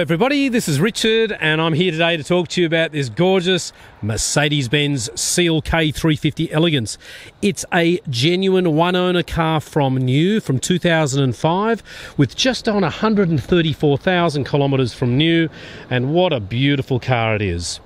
everybody, this is Richard, and I'm here today to talk to you about this gorgeous Mercedes Benz CLK350 Elegance. It's a genuine one owner car from new from 2005 with just on 134,000 kilometres from new, and what a beautiful car it is.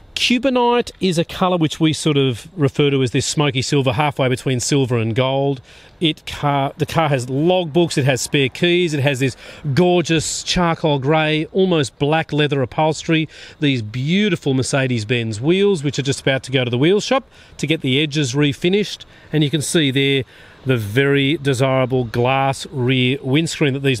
Cubanite is a colour which we sort of refer to as this smoky silver, halfway between silver and gold. It car the car has logbooks, it has spare keys, it has this gorgeous charcoal grey, almost black leather upholstery. These beautiful Mercedes-Benz wheels, which are just about to go to the wheel shop to get the edges refinished, and you can see there the very desirable glass rear windscreen that these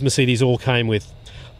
Mercedes all came with.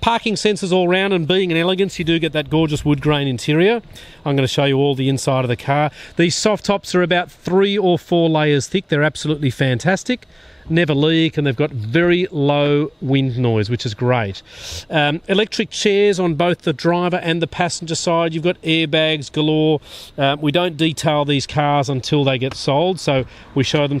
Parking sensors all round and being an elegance, you do get that gorgeous wood grain interior. I'm going to show you all the inside of the car. These soft tops are about three or four layers thick. They're absolutely fantastic never leak, and they've got very low wind noise, which is great. Um, electric chairs on both the driver and the passenger side. You've got airbags galore. Uh, we don't detail these cars until they get sold, so we show them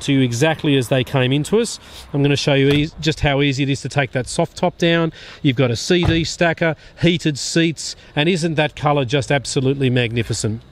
to you exactly as they came into us. I'm going to show you e- just how easy it is to take that soft top down. You've got a CD stacker, heated seats, and isn't that colour just absolutely magnificent?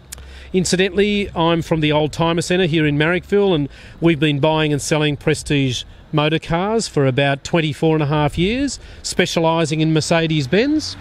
Incidentally, I'm from the Oldtimer Centre here in Marrickville, and we've been buying and selling prestige motor cars for about 24 and a half years, specialising in Mercedes Benz.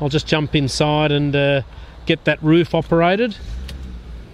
I'll just jump inside and uh, get that roof operated.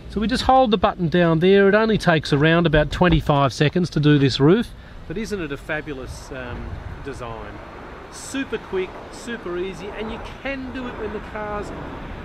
So we just hold the button down there. It only takes around about 25 seconds to do this roof, but isn't it a fabulous um, design? Super quick, super easy, and you can do it when the car's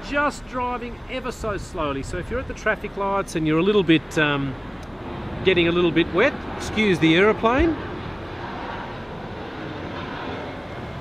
just driving ever so slowly. So if you're at the traffic lights and you're a little bit um, getting a little bit wet, excuse the aeroplane.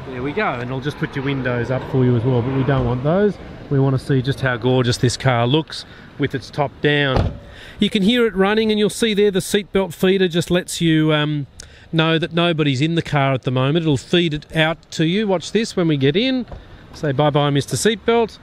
There we go, and I'll just put your windows up for you as well, but we don't want those. We want to see just how gorgeous this car looks with its top down. You can hear it running and you'll see there the seatbelt feeder just lets you um, know that nobody's in the car at the moment. It'll feed it out to you. Watch this when we get in. Say bye-bye Mr. Seatbelt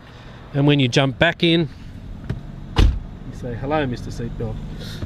and when you jump back in you say hello Mr. Seatbelt.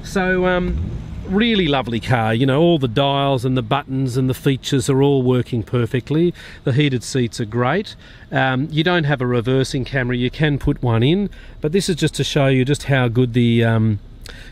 So um, really lovely car you know all the dials and the buttons and the features are all working perfectly. The heated seats are great. Um, you don't have a reversing camera you can put one in but this is just to show you just how good the um,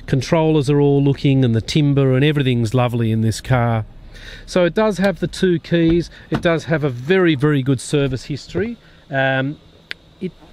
controllers are all looking and the timber and everything's lovely in this car. So it does have the two keys. It does have a very very good service history. Um,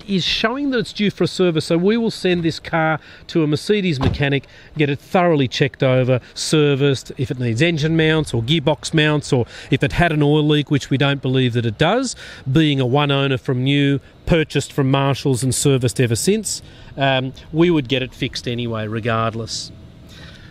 is showing that it's due for a service. So we will send this car to a Mercedes mechanic, get it thoroughly checked over, serviced, if it needs engine mounts or gearbox mounts, or if it had an oil leak, which we don't believe that it does, being a one owner from new, purchased from Marshalls and serviced ever since, um, we would get it fixed anyway, regardless.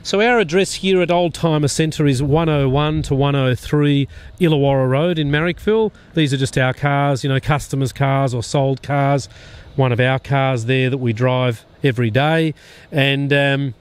So our address here at Oldtimer Centre is 101 to 103 Illawarra Road in Marrickville. These are just our cars, you know, customers' cars or sold cars. One of our cars there that we drive every day. And um,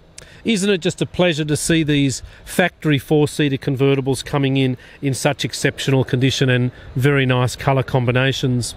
isn't it just a pleasure to see these factory four-seater convertibles coming in in such exceptional condition and very nice colour combinations?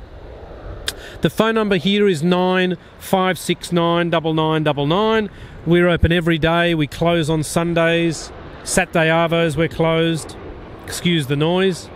The phone number here is 9569 We're open every day. We close on Sundays. Saturday Arvos, we're closed. Excuse the noise.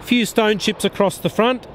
A Few stone chips across the front.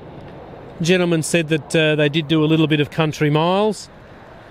Gentleman said that uh, they did do a little bit of country miles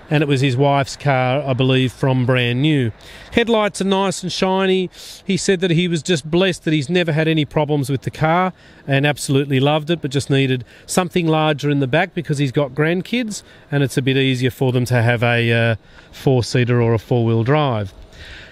and it was his wife's car, I believe, from brand new. Headlights are nice and shiny. He said that he was just blessed that he's never had any problems with the car and absolutely loved it, but just needed something larger in the back because he's got grandkids and it's a bit easier for them to have a uh, four seater or a four wheel drive.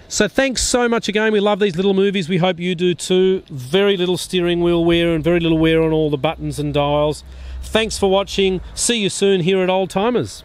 So thanks so much again. We love these little movies. We hope you do too. Very little steering wheel wear and very little wear on all the buttons and dials. Thanks for watching. See you soon here at Oldtimers.